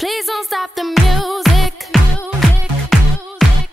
Please don't stop the music. music, music.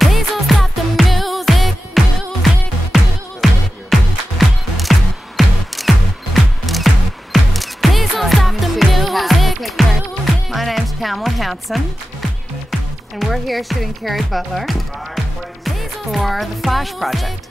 Please don't stop the music. music, music. Please don't stop the music. My name's Pamela Hanson, and we're here shooting Kerry Butler for the Flash Project.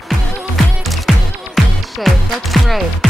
Shape, that's great.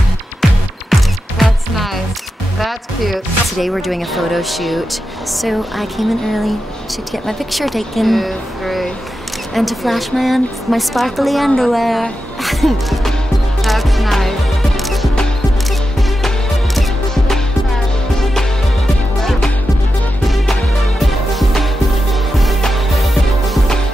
That's nice. That's cute. Today we're doing a photo shoot, so I came in early to get my picture taken Two, three. and to flash my my sparkly underwear.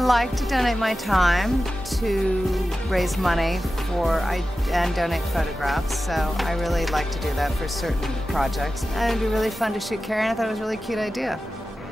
like to donate my time to raise money for I and donate photographs. So I really like to do that for certain projects. And it'd be really fun to shoot Kerry, and I thought it was a really cute idea.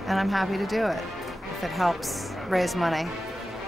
And I'm happy to do it if it helps raise money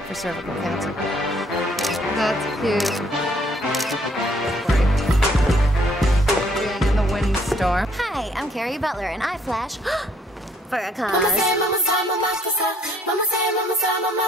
for cervical cancer. That's cute. Being in the windstorm. Hi, I'm Kerry Butler, and I flash for a cause.